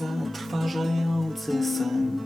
zatrważający sen,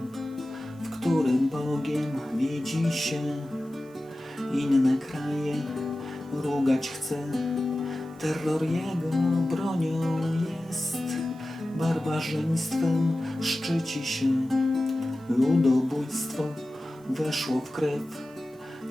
w którym Bogiem widzi się inne kraje, rugać chce. Terror jego bronią jest, barbarzyństwem szczyci się. Ludobójstwo weszło w krew,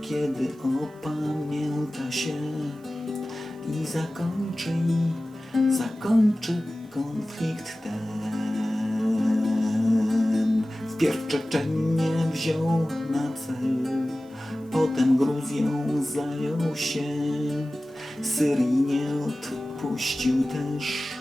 kiedy opamięta się i zakończy, zakończy konflikt ten. Wpierw Czeczenię wziął na cel, potem Gruzją zajął się, Syrii nie odpuścił też.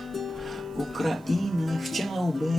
Ukrainę chciałby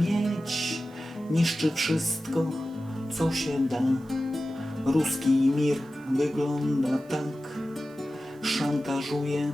mieć, niszczy wszystko, co się da. Ruski mir wygląda tak, szantażuje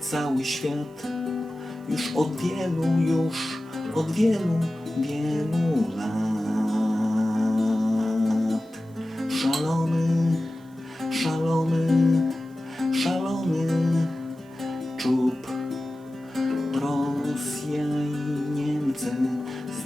cały świat. Już od wielu, już od wielu, wielu lat.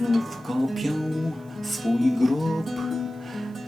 Znów kopią swój grób.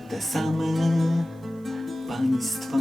Te same państwa,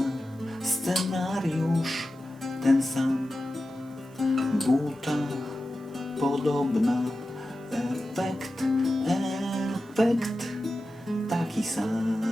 scenariusz ten sam. Buta podobna, efekt, efekt taki sam.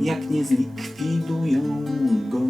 Jak nie zlikwidują go,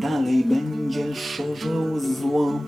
dalej będzie szerzył zło.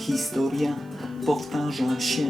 Historia powtarza się.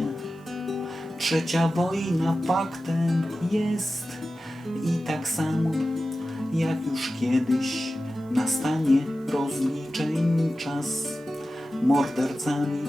Trzecia wojna faktem jest i tak samo jak już kiedyś nastanie rozliczeń czas mordercami,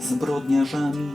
zbrodniarzami.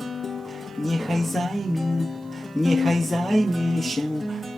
Niechaj zajmie, niechaj zajmie się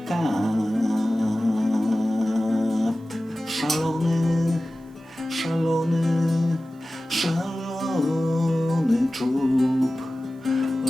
kat. Szalony, szalony, czub.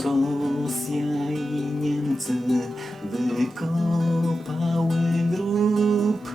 Rosja i Niemcy wykopały grób.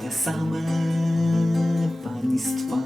Te same państwa,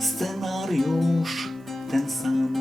scenariusz ten sam.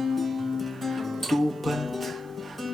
Tupet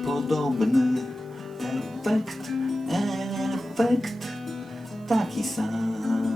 podobny, efekt, efekt taki sam.